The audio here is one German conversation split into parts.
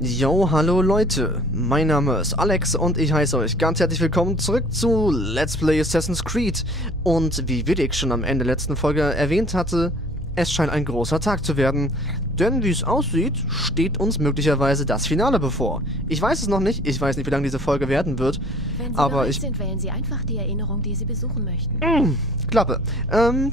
Yo, hallo Leute, mein Name ist Alex und ich heiße euch ganz herzlich willkommen zurück zu Let's Play Assassin's Creed. Und wie Vidik schon am Ende der letzten Folge erwähnt hatte, es scheint ein großer Tag zu werden. Denn wie es aussieht, steht uns möglicherweise das Finale bevor. Ich weiß es noch nicht, ich weiß nicht, wie lange diese Folge werden wird. Wenn Sie aber ich... sind, wählen Sie einfach die Erinnerung, die Sie besuchen möchten. Mm, Klappe. Ähm,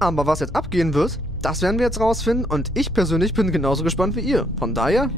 aber was jetzt abgehen wird, das werden wir jetzt rausfinden und ich persönlich bin genauso gespannt wie ihr. Von daher,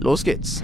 los geht's.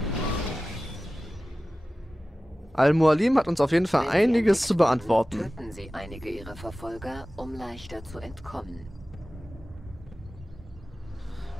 Al-Mualim hat uns auf jeden Fall einiges zu beantworten. Töten Sie einige Ihrer Verfolger, um leichter zu entkommen.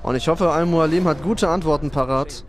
Und ich hoffe, Al-Mualim hat gute Antworten parat.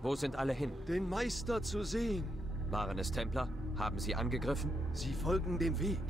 Wo sind alle hin? Den Meister zu sehen. Waren es Templer? Haben sie angegriffen? Sie folgen dem Weg.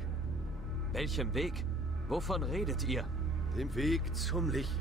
Welchem Weg? Wovon redet ihr? Dem Weg zum Licht.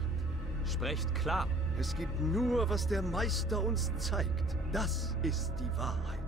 Sprecht klar. Es gibt nur, was der Meister uns zeigt. Das ist die Wahrheit.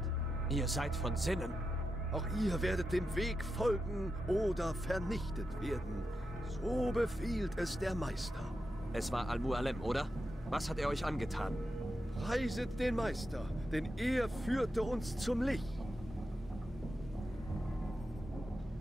Ihr seid von Sinnen. Auch ihr werdet dem Weg folgen oder vernichtet werden. So befiehlt es der Meister. Es war Al-Mualem, oder? Was hat er euch angetan? Preiset den Meister, denn er führte uns zum Licht.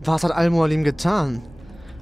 Was hat Al-Mualim getan?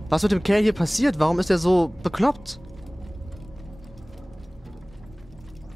Was mit dem Kerl hier passiert? Warum ist er so bekloppt?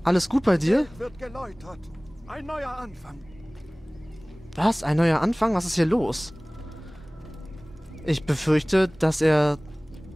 Alles gut bei dir? Ein neuer Anfang. Was? Ein neuer Anfang? Was ist hier los? Ich befürchte, dass er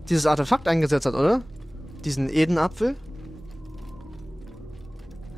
dieses Artefakt eingesetzt hat, oder? Diesen Edenapfel?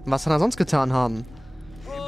Was kann er sonst getan haben?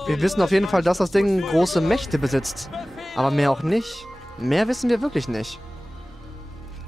Wir wissen auf jeden Fall, dass das Ding große Mächte besitzt. Aber mehr auch nicht. Mehr wissen wir wirklich nicht.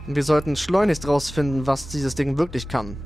Und wir sollten schleunigst rausfinden, was dieses Ding wirklich kann.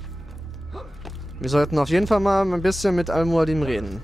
Wir sollten auf jeden Fall mal ein bisschen mit Al-Muadim reden.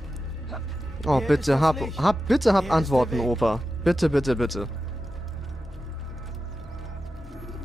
Oh, bitte, hab, hab, bitte hab Antworten, Opa. Bitte, bitte, bitte.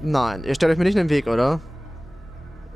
Nein, ihr stellt euch mir nicht in den Weg, oder?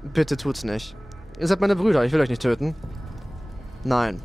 Bitte tut's nicht. Ihr seid meine Brüder, ich will euch nicht töten. Nein.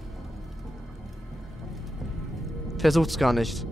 Versucht's gar nicht.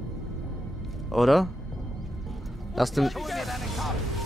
Oder? Lasst dem...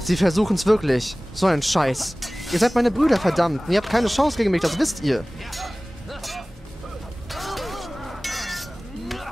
Sie versuchen's wirklich. So ein Scheiß. Ihr seid meine Brüder, verdammt. Ihr habt keine Chance gegen mich, das wisst ihr.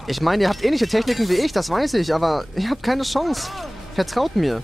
Ich meine, ihr habt ähnliche Techniken wie ich, das weiß ich, aber ihr habt keine Chance. Vertraut mir.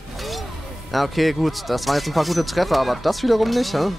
Ja, okay, gut. Das waren jetzt ein paar gute Treffer, aber das wiederum nicht, hä?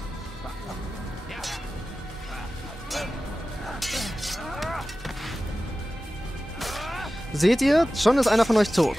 Seht ihr? Schon ist einer von euch tot.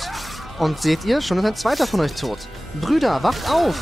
Und seht ihr? Schon ist ein zweiter von euch tot. Brüder, wacht auf!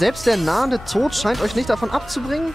Selbst der nahende Tod scheint euch nicht davon abzubringen?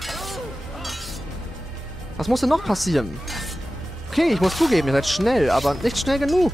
Was muss denn noch passieren? Okay, ich muss zugeben, ihr seid schnell, aber nicht schnell genug.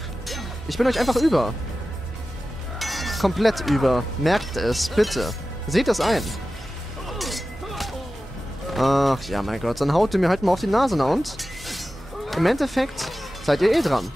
Ich bin euch einfach über. Komplett über. Merkt es, bitte. Seht es ein. Ach, ja, mein Gott. Dann haut ihr mir halt mal auf die Nase, na und? Im Endeffekt seid ihr eh dran.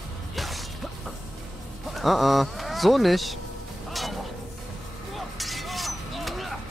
Ah, ah. So nicht.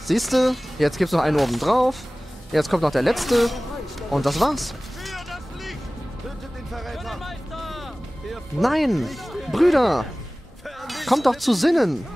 Siehste, jetzt gibt's noch einen oben drauf. Jetzt kommt noch der letzte. Und das war's. Nein! Brüder! Kommt doch zu Sinnen!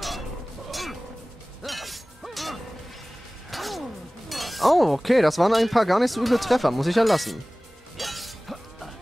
Oh, okay, das waren ein paar gar nicht so üble Treffer, muss ich ja lassen.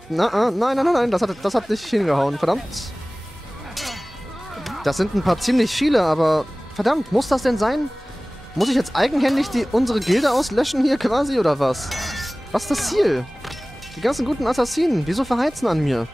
Na, äh, nein, nein, nein, nein, das hat, das hat nicht hingehauen, verdammt. Das sind ein paar ziemlich viele, aber verdammt, muss das denn sein? Muss ich jetzt eigenhändig die, unsere Gilde auslöschen hier quasi, oder was? Was ist das Ziel? Die ganzen guten Assassinen, wieso verheizen an mir?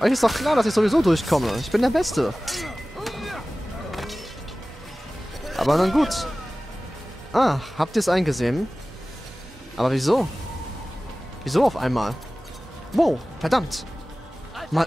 Euch ist doch klar, dass ich sowieso durchkomme. Ich bin der Beste. Aber dann gut. Ah, habt ihr es eingesehen? Aber wieso? Wieso auf einmal? Wow, verdammt. Mal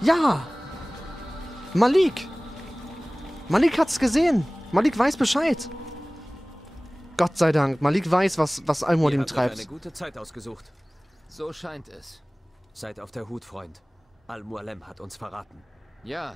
ja! Malik! Malik hat's gesehen. Malik weiß Bescheid. Gott sei Dank. Malik weiß, was, was habt euch treibt. eine gute Zeit ausgesucht. So scheint es. Seid auf der Hut, Freund. Al-Mualem hat uns verraten. Ja,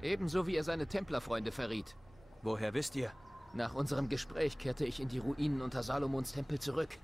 ebenso wie er seine Templerfreunde verriet. Woher wisst ihr? Nach unserem Gespräch kehrte ich in die Ruinen unter Salomons Tempel zurück.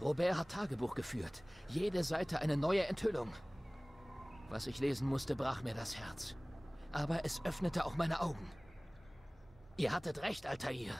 Robert hat Tagebuch geführt. Jede Seite eine neue Enthüllung. Was ich lesen musste, brach mir das Herz. Aber es öffnete auch meine Augen. Ihr hattet recht, Altair.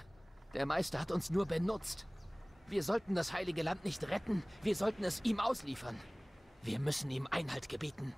Der Meister hat uns nur benutzt. Wir sollten das Heilige Land nicht retten, wir sollten es ihm ausliefern. Wir müssen ihm Einhalt gebieten.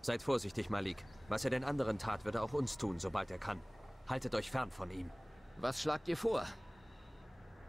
Seid vorsichtig, Malik. Was er den anderen tat, wird er auch uns tun, sobald er kann. Haltet euch fern von ihm. Was schlagt ihr vor?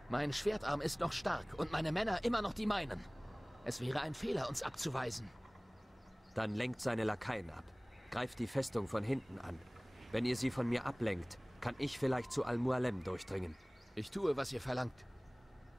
Mein Schwertarm ist noch stark und meine Männer immer noch die meinen. Es wäre ein Fehler, uns abzuweisen. Dann lenkt seine Lakaien ab. Greift die Festung von hinten an. Wenn ihr sie von mir ablenkt, kann ich vielleicht zu Al-Mualem durchdringen. Ich tue, was ihr verlangt.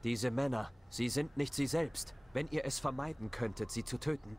Diese Männer, sie sind nicht sie selbst. Wenn ihr es vermeiden könntet, sie zu töten.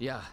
Ja.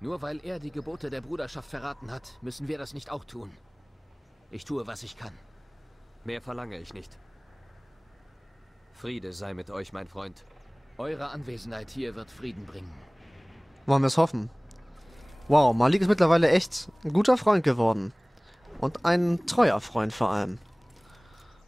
Nur weil er die Gebote der Bruderschaft verraten hat, müssen wir das nicht auch tun. Ich tue, was ich kann. Mehr verlange ich nicht. Friede sei mit euch, mein Freund. Eure Anwesenheit hier wird Frieden bringen. Wollen wir es hoffen. Wow, Malik ist mittlerweile echt ein guter Freund geworden. Und ein treuer Freund vor allem.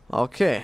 Okay.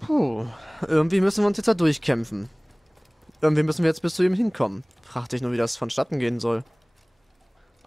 Puh, irgendwie müssen wir uns jetzt da durchkämpfen. Irgendwie müssen wir jetzt bis zu ihm hinkommen. Frag dich nur, wie das vonstatten gehen soll.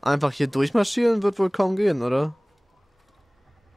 Einfach hier durchmarschieren wird wohl kaum gehen, oder?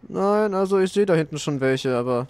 Nein, also ich sehe da hinten schon welche, aber...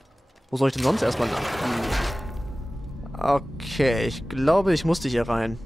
Wo soll ich denn sonst erstmal nach? Okay, ich glaube, ich musste hier rein.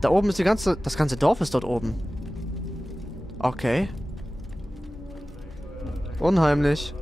Da oben ist die ganze... Das ganze Dorf ist dort oben. Okay. Unheimlich.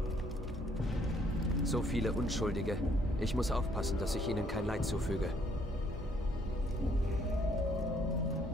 So viele Unschuldige. Ich muss aufpassen, dass ich ihnen kein Leid zufüge.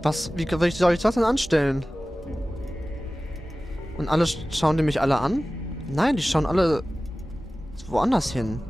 Was, wie, soll ich das denn anstellen? Und alle sch- schauen die mich alle an? Nein, die schauen alle woanders hin.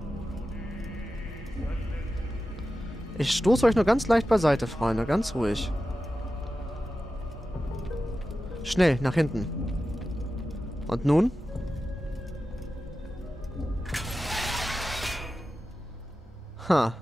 Ich stoße euch nur ganz leicht beiseite, Freunde. Ganz ruhig. Schnell, nach hinten. Und nun? Ha.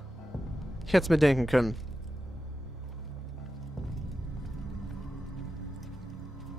Ich hätte es mir denken können.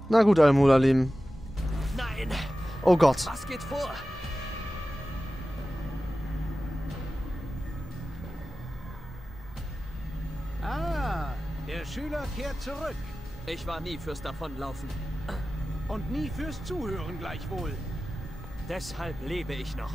Na gut, Al-Mulalim. Nein! Oh Gott. Was geht vor? Schüler kehrt zurück. Ich war nie fürs Davonlaufen. Und nie fürs Zuhören gleichwohl. Deshalb lebe ich noch.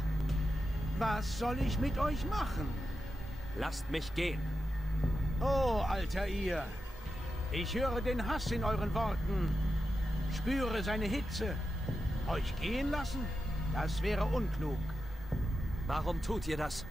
Was soll ich mit euch machen? Lasst mich gehen. Oh, alter ihr. Ich höre den Hass in euren Worten. Spüre seine Hitze. Euch gehen lassen? Das wäre unklug. Warum tut ihr das?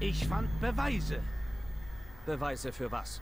Ich fand Beweise, Beweise für was?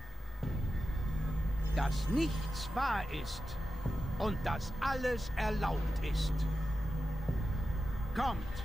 Dass nichts wahr ist und dass alles erlaubt ist. Kommt,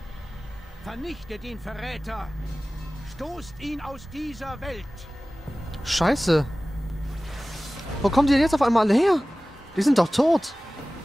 vernichtet den Verräter, stoßt ihn aus dieser Welt. Scheiße. Wo kommen die denn jetzt auf einmal alle her? Die sind doch tot.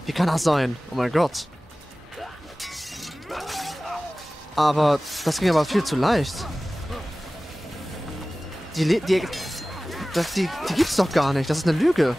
Wie kann das sein? Oh mein Gott. Aber das ging aber viel zu leicht. Die, die, das, die, die gibt's doch gar nicht. Das ist eine Lüge.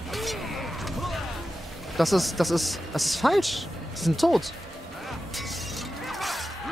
Das ist, das ist, das ist falsch. Die sind tot.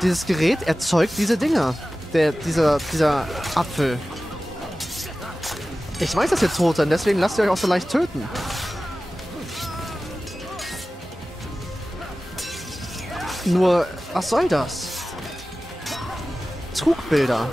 Dieses Gerät erzeugt diese Dinger. Der, dieser, dieser Apfel. Ich weiß, dass ihr tot seid, deswegen lasst ihr euch auch so leicht töten. Nur, was soll das? Trugbilder.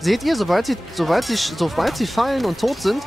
Seht ihr, sobald sie, sobald sie, sobald sie fallen und tot sind,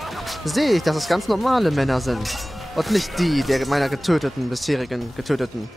sehe ich, dass es ganz normale Männer sind. Und nicht die der meiner getöteten, bisherigen getöteten.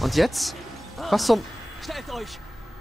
Und jetzt? Was zum... Stellt euch!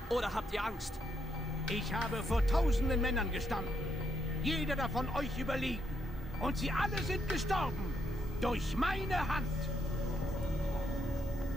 Oder habt ihr Angst? Ich habe vor tausenden Männern gestanden. Jeder davon euch überlegen. Und sie alle sind gestorben. Durch meine Hand.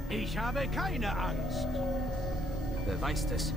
Ich habe keine Angst. Beweist es.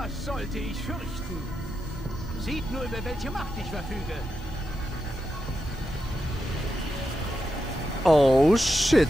Was sollte ich fürchten? Seht nur, über welche Macht ich verfüge. Oh, shit.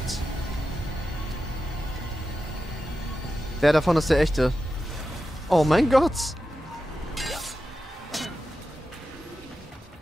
Wer davon ist der echte? Oh mein Gott.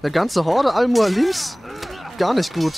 Eine ganze Horde Al-Mualims? Gar nicht gut.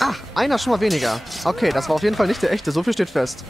Ah, einer schon mal weniger. Okay, das war auf jeden Fall nicht der echte. So viel steht fest.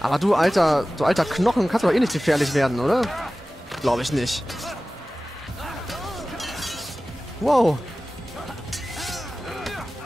Aber du alter, du alter Knochen kannst doch eh nicht gefährlich werden, oder? Glaube ich nicht. Wow.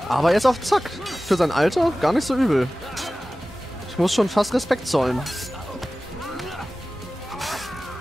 Aber er ist auf Zack. Für sein Alter gar nicht so übel. Ich muss schon fast Respekt zollen.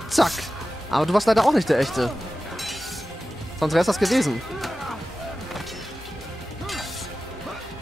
Zack. Aber du warst leider auch nicht der Echte. Sonst wäre es das gewesen.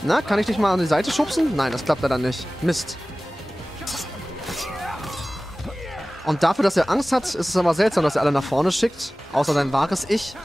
Na, kann ich dich mal an die Seite schubsen? Nein, das klappt leider nicht. Mist. Und dafür, dass er Angst hat, ist es aber seltsam, dass er alle nach vorne schickt. Außer sein wahres Ich.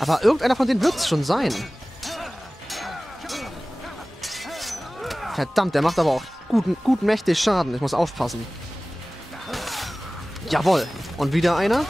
Aber irgendeiner von denen wird es schon sein. Verdammt, der macht aber auch guten, gut mächtig Schaden. Ich muss aufpassen. Jawohl. Und wieder einer.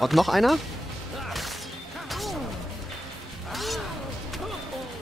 Und noch einer.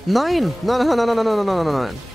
Nein! Nein, nein, nein, nein, nein, nein, nein, nein.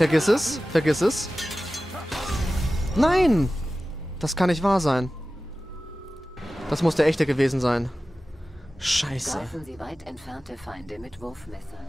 Vergiss es. Vergiss es. Nein! Das kann nicht wahr sein. Das muss der echte gewesen sein. Scheiße. Greifen Sie weit entfernte Feinde mit Wurfmessern.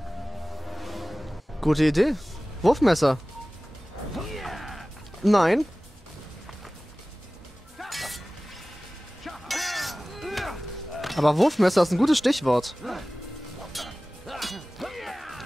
Gute Idee. Wurfmesser. Nein. Aber Wurfmesser ist ein gutes Stichwort.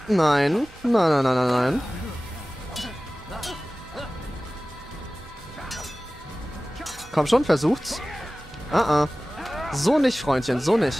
Nein. Nein, nein, nein, nein, nein. Komm schon, versucht's. Ah, ah. So nicht, Freundchen, so nicht.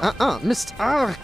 Ah, ah, Mist. Arg.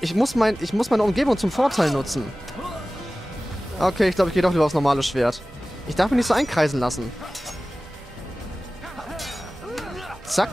Ich muss, mein, ich muss meine Umgebung zum Vorteil nutzen. Okay, ich glaube, ich gehe doch lieber aufs normale Schwert. Ich darf mich nicht so einkreisen lassen. Zack.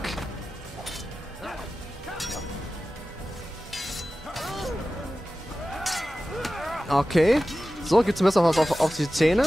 Okay. So, gibt's Messer was auf, auf die Zähne.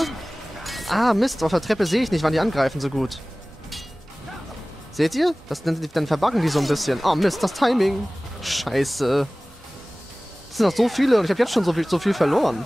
Ah, Mist, auf der Treppe sehe ich nicht, wann die angreifen so gut. Seht ihr? Das, dann, verbuggen die so ein bisschen. Oh, Mist, das Timing. Scheiße. Das sind noch so viele und ich habe jetzt schon so viel, so viel verloren.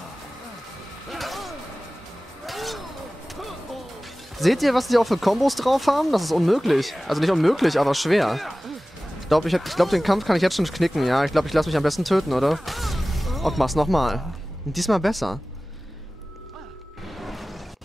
Seht ihr, was die auch für Kombos drauf haben? Das ist unmöglich. Also nicht unmöglich, aber schwer. Ich glaube, ich, ich glaub, den Kampf kann ich jetzt schon knicken. Ja, ich glaube, ich lasse mich am besten töten, oder? Und mach's nochmal. Diesmal besser.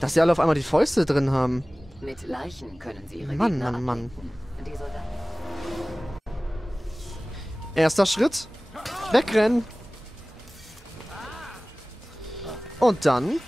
Dass sie alle auf einmal die Fäuste drin haben. Mit Leichen können Sie Ihre Mann, Gegner Mann, Mann. Erster Schritt. Wegrennen. Und dann...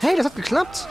Hey, das hat geklappt.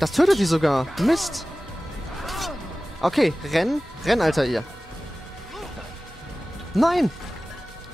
Das tötet die sogar. Mist. Okay, renn. Renn, Alter, ihr. Nein.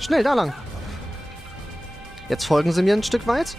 Schnell, da lang. Jetzt folgen sie mir ein Stück weit.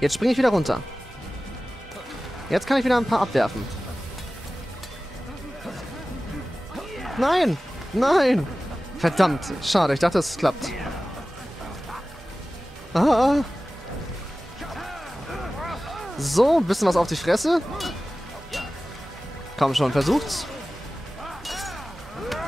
Jetzt springe ich wieder runter. Jetzt kann ich wieder ein paar abwerfen. Nein! Nein! Verdammt, schade. Ich dachte, es klappt. Ah. So, ein bisschen was auf die Fresse. Komm schon, versucht's.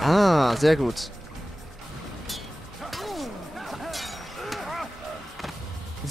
Ah, sehr gut.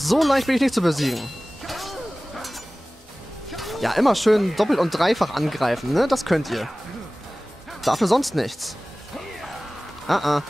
So leicht bin ich nicht zu besiegen. Ja, immer schön doppelt und dreifach angreifen, ne? Das könnt ihr. Dafür sonst nichts. Ah, ah.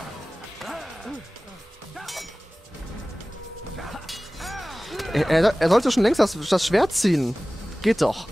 Er, er, sollte schon längst das, das Schwert ziehen. Geht doch.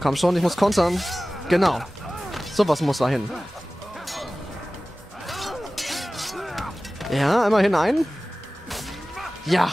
Komm schon, ich muss kontern. Genau. Sowas muss da hin. Ja, einmal hinein. Ja.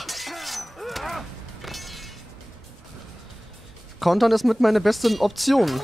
Kontern ist mit meine beste Option.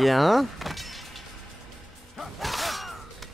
Ja.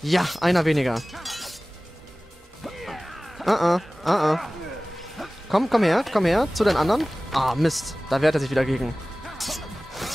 Ja, einer weniger. Ah, ah, ah, ah. Komm, komm her, komm her, zu den anderen. Ah, Mist, da wehrt er sich wieder gegen.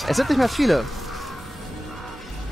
Es sind nicht mehr viele.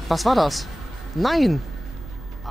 Was war das? Nein!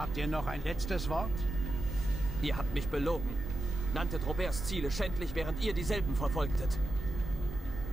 Habt ihr noch ein letztes Wort? Ihr habt mich belogen. Nanntet Roberts Ziele schändlich, während ihr dieselben verfolgtet.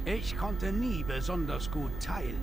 Ich konnte nie besonders gut teilen.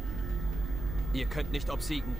Ihr könnt nicht obsiegen.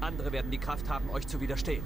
Andere werden die Kraft haben, euch zu widerstehen.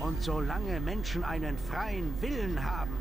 Und solange Menschen einen freien Willen haben,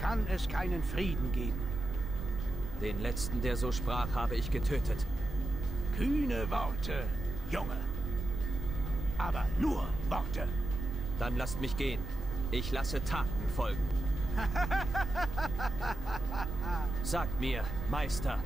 kann es keinen Frieden geben. Den letzten, der so sprach, habe ich getötet. Kühne Worte, Junge. Aber nur Worte. Dann lasst mich gehen. Ich lasse Taten folgen. Sagt mir, Meister,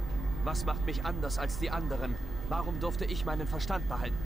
was macht mich anders als die anderen? Warum durfte ich meinen Verstand behalten?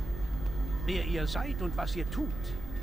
Wer ihr seid und was ihr tut,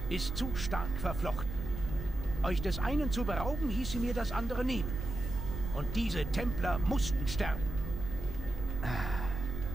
ist zu stark verflochten. Euch des einen zu berauben, hieße mir das andere nehmen. Und diese Templer mussten sterben.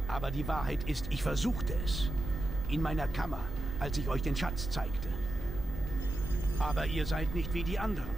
Aber die Wahrheit ist, ich versuchte es. In meiner Kammer, als ich euch den Schatz zeigte. Aber ihr seid nicht wie die anderen.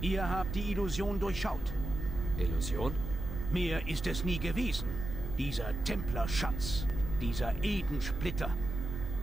Ihr habt die Illusion durchschaut. Illusion? Mehr ist es nie gewesen. Dieser Templerschatz, dieser Edensplitter,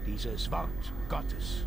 dieses Wort Gottes.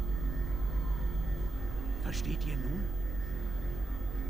Versteht ihr nun?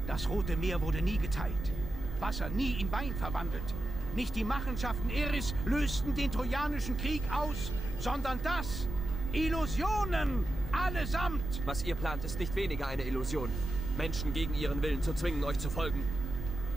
Das Rote Meer wurde nie geteilt. Wasser nie in Wein verwandelt. Nicht die Machenschaften Eris lösten den Trojanischen Krieg aus, sondern das. Illusionen! Allesamt! Was ihr plant, ist nicht weniger eine Illusion. Menschen gegen ihren Willen zu zwingen, euch zu folgen.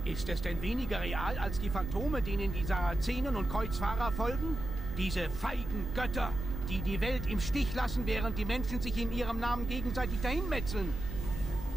Ist es denn weniger real als die Phantome, denen die Sarazenen und Kreuzfahrer folgen? Diese feigen Götter, die die Welt im Stich lassen, während die Menschen sich in ihrem Namen gegenseitig dahinmetzeln.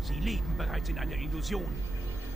Sie leben bereits in einer Illusion.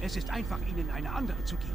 Es ist einfach, ihnen eine andere zu geben.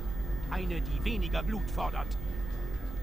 Eine, die weniger Blut fordert.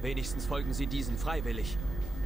Wenigstens folgen sie diesen freiwillig.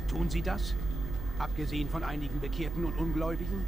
Tun sie das? Abgesehen von einigen Bekehrten und Ungläubigen?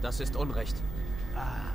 Das ist Unrecht. Ah,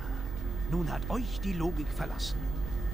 nun hat euch die Logik verlassen.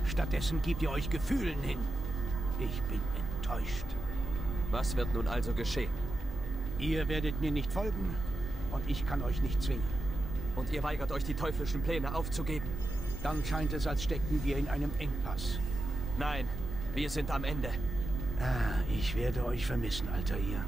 Stattdessen gebt ihr euch Gefühlen hin. Ich bin enttäuscht. Was wird nun also geschehen? Ihr werdet mir nicht folgen und ich kann euch nicht zwingen. Und ihr weigert euch, die teuflischen Pläne aufzugeben? Dann scheint es, als steckten wir in einem Engpass. Nein, wir sind am Ende. Ah, ich werde euch vermissen, alter ihr.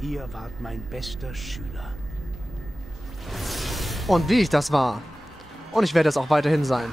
Ihr wart mein bester Schüler. Und wie ich das war. Und ich werde es auch weiterhin sein.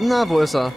Na, wo ist er?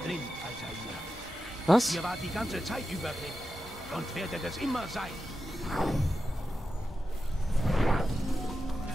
Was? Ihr wart die ganze Zeit über und werdet es immer sein.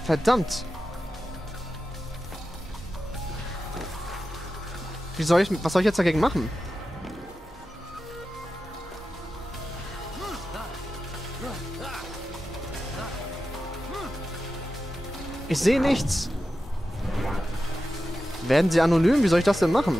Verdammt. Wie soll ich, was soll ich jetzt dagegen machen? Ich sehe nichts. Werden sie anonym? Wie soll ich das denn machen?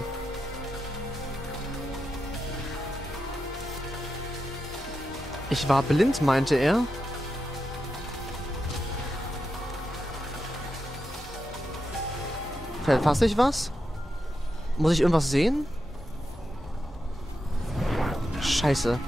Ich war blind, meinte er. Verfasse ich was? Muss ich irgendwas sehen? Scheiße.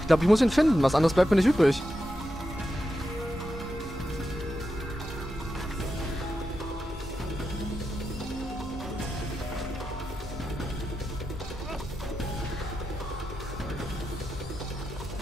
Ich glaube, ich muss ihn finden. Was anderes bleibt mir nicht übrig.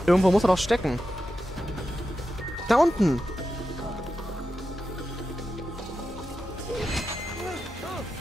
Irgendwo muss er doch stecken. Da unten.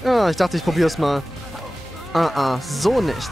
Ja, ich dachte, ich probier's mal. Ah, ah, so nicht.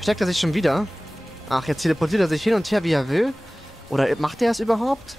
Steckt er sich schon wieder? Ach, jetzt teleportiert er sich hin und her, wie er will? Oder macht er es überhaupt?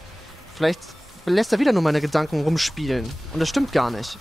Vielleicht lässt er wieder nur meine Gedanken rumspielen. Und das stimmt gar nicht.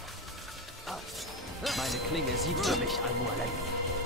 Meine Klinge sieht für mich, Almualem.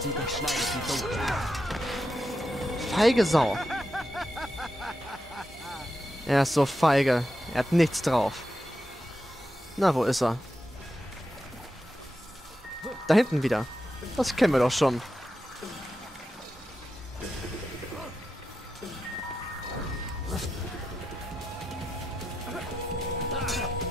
Sie durchschneidet die Dunkel. Feige Sau. Er ist so feige. Er hat nichts drauf. Na, wo ist er? Da hinten wieder. Das kennen wir doch schon.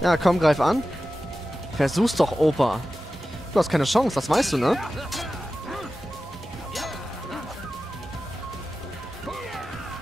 Ja, komm, greif an. Versuch's doch, Opa. Du hast keine Chance, das weißt du, ne?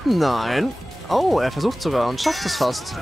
Nein. Oh, er versucht sogar und schafft es fast.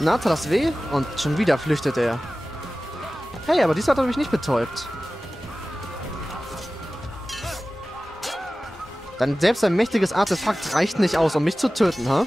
Na, tat das weh? Und schon wieder flüchtet er. Hey, aber diesmal hat er mich nicht betäubt. Dann selbst ein mächtiges Artefakt reicht nicht aus, um mich zu töten, ha?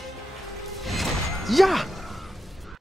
Ja!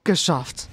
Geschafft.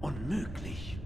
Unmöglich.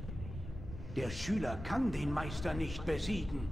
Der Schüler kann den Meister nicht besiegen.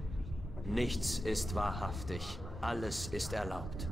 Nichts ist wahrhaftig. Alles ist erlaubt.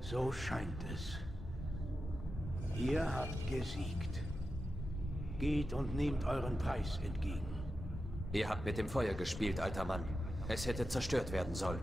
So scheint es. Ihr habt gesiegt. Geht und nehmt euren Preis entgegen. Ihr habt mit dem Feuer gespielt, alter Mann. Es hätte zerstört werden sollen.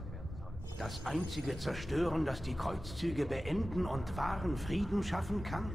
Das einzige Zerstören, das die Kreuzzüge beenden und wahren Frieden schaffen kann?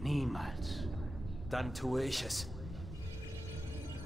Niemals. Dann tue ich es.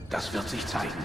Das wird sich zeigen.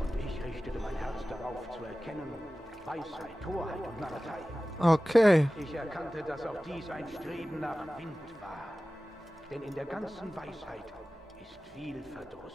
Und ich richtete mein Herz darauf zu erkennen, Weisheit, Torheit und Narrei. Okay. Ich erkannte, dass auch dies ein Streben nach Wind war. Denn in der ganzen Weisheit ist viel Verdruss.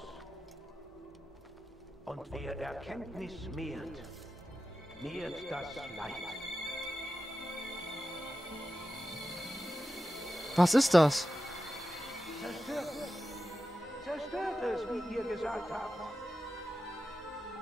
Und wer Erkenntnis mehrt, mehrt das Leid. Was ist das?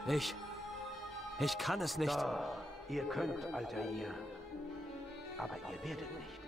Ich. Ich kann es nicht. Doch, ihr könnt, alter ihr. Aber ihr werdet nicht.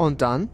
Und dann?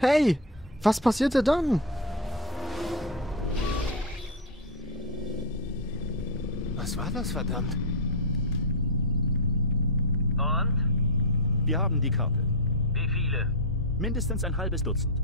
Hey, was passierte dann? Was war das, verdammt? Und? Wir haben die Karte. Wie viele? Mindestens ein halbes Dutzend.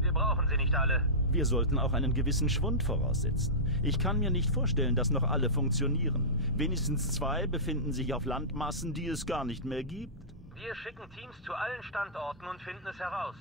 Wir brauchen sie nicht alle. Wir sollten auch einen gewissen Schwund voraussetzen. Ich kann mir nicht vorstellen, dass noch alle funktionieren. Wenigstens zwei befinden sich auf Landmassen, die es gar nicht mehr gibt. Wir schicken Teams zu allen Standorten und finden es heraus.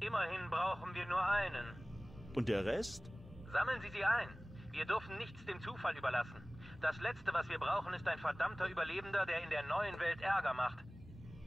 Immerhin brauchen wir nur einen. Und der Rest? Sammeln Sie sie ein. Wir dürfen nichts dem Zufall überlassen. Das Letzte, was wir brauchen, ist ein verdammter Überlebender, der in der neuen Welt Ärger macht.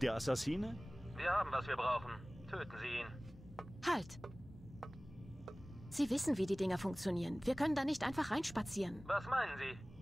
Der Assassine? Wir haben, was wir brauchen. Töten Sie ihn. Halt! Sie wissen, wie die Dinger funktionieren. Wir können da nicht einfach reinspazieren. Was meinen Sie?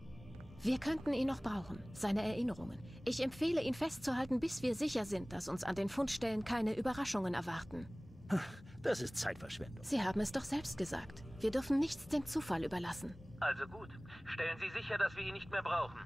Wir könnten ihn noch brauchen. Seine Erinnerungen. Ich empfehle, ihn festzuhalten, bis wir sicher sind, dass uns an den Fundstellen keine Überraschungen erwarten. Das ist Zeitverschwendung. Sie haben es doch selbst gesagt. Wir dürfen nichts dem Zufall überlassen. Also gut. Stellen Sie sicher, dass wir ihn nicht mehr brauchen.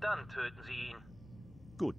Dann töten Sie ihn. Gut.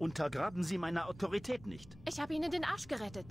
Untergraben Sie meine Autorität nicht. Ich habe Ihnen den Arsch gerettet.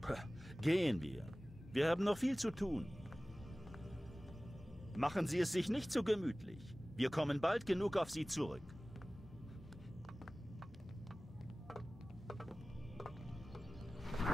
Puh, Gehen wir. Wir haben noch viel zu tun. Machen Sie es sich nicht so gemütlich. Wir kommen bald genug auf Sie zurück.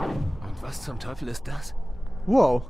Und was zum Teufel ist das? Wow.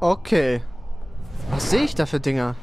Okay. Was sehe ich da für Dinger?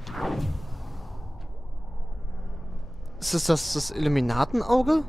Ist das das, das Illuminatenauge?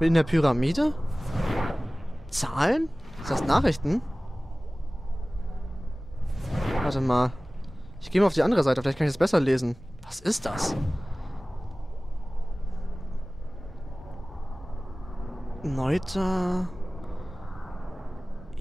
In der Pyramide? Zahlen? Ist das Nachrichten? Warte mal. Ich gehe mal auf die andere Seite, vielleicht kann ich das besser lesen. Was ist das? Neuter.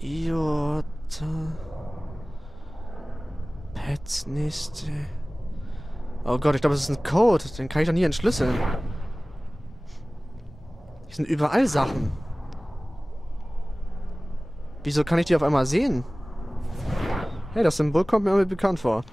Iota. Pets nächste. Oh Gott, ich glaube, es ist ein Code. Den kann ich doch nie entschlüsseln. Hier sind überall Sachen. Wieso kann ich die auf einmal sehen? Hey, das Symbol kommt mir irgendwie bekannt vor.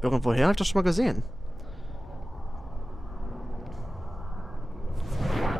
Irgendwoher habe ich das schon mal gesehen.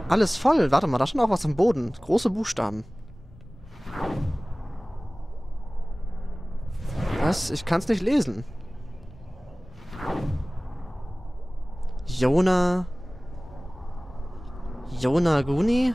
Alles voll. Warte mal, da stand auch was am Boden. Große Buchstaben. Was? Ich kann es nicht lesen. Jona. Jona Guni?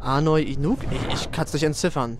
Anoi Inuk? Ich, ich kann es nicht entziffern.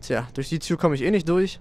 Tja, durch die Tür komme ich eh nicht durch.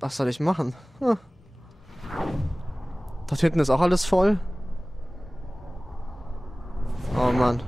Was soll ich machen? Hm. Dort hinten ist auch alles voll. Oh Mann.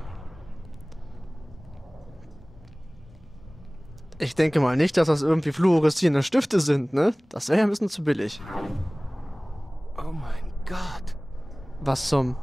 Ich denke mal nicht, dass das irgendwie fluoreszierende Stifte sind, ne? Das wäre ja ein bisschen zu billig. Oh mein Gott. Was zum...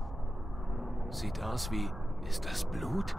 Sieht aus wie... Ist das Blut?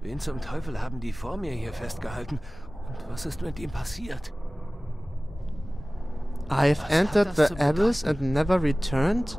Wen zum Teufel haben die vor mir hier festgehalten? Und was ist mit ihm passiert? I've Was entered the abyss and never returned?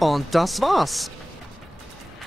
Und das war's.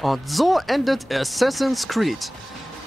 Und so endet Assassin's Creed.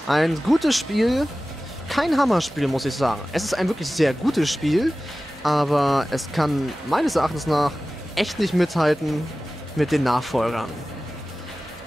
Ein gutes Spiel. Kein Hammerspiel, muss ich sagen. Es ist ein wirklich sehr gutes Spiel, aber es kann meines Erachtens nach echt nicht mithalten mit den Nachfolgern.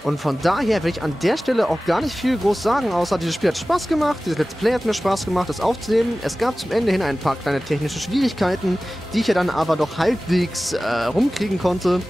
Und von daher werde ich an der Stelle auch gar nicht viel groß sagen, außer dieses Spiel hat Spaß gemacht, dieses Let's Play hat mir Spaß gemacht, das aufzunehmen. Es gab zum Ende hin ein paar kleine technische Schwierigkeiten, die ich ja dann aber doch halbwegs äh, rumkriegen konnte.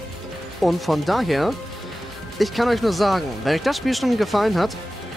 Und von daher, ich kann euch nur sagen, wenn euch das Spiel schon gefallen hat,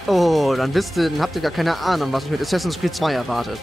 oh, dann wisst ihr, dann habt ihr gar keine Ahnung, was euch mit Assassin's Creed 2 erwartet.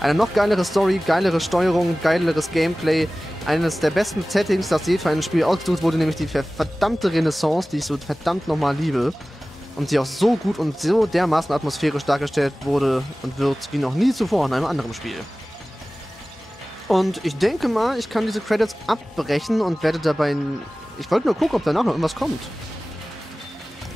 Eine noch geilere Story, geilere Steuerung, geileres Gameplay, eines der besten Settings, das je für ein Spiel ausgesucht wurde, nämlich die ver- verdammte Renaissance, die ich so verdammt nochmal liebe. Und die auch so gut und so dermaßen atmosphärisch dargestellt wurde und wird wie noch nie zuvor in einem anderen Spiel. Und ich denke mal, ich kann diese Credits abbrechen und werde dabei... Ich wollte nur gucken, ob danach noch irgendwas kommt.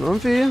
Irgendwie...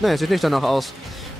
Ne, sieht nicht danach aus.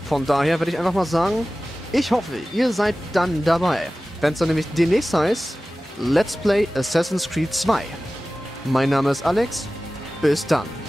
Von daher würde ich einfach mal sagen, ich hoffe, ihr seid dann dabei. Wenn es dann nämlich demnächst heißt, Let's Play Assassin's Creed 2. Mein Name ist Alex. Bis dann.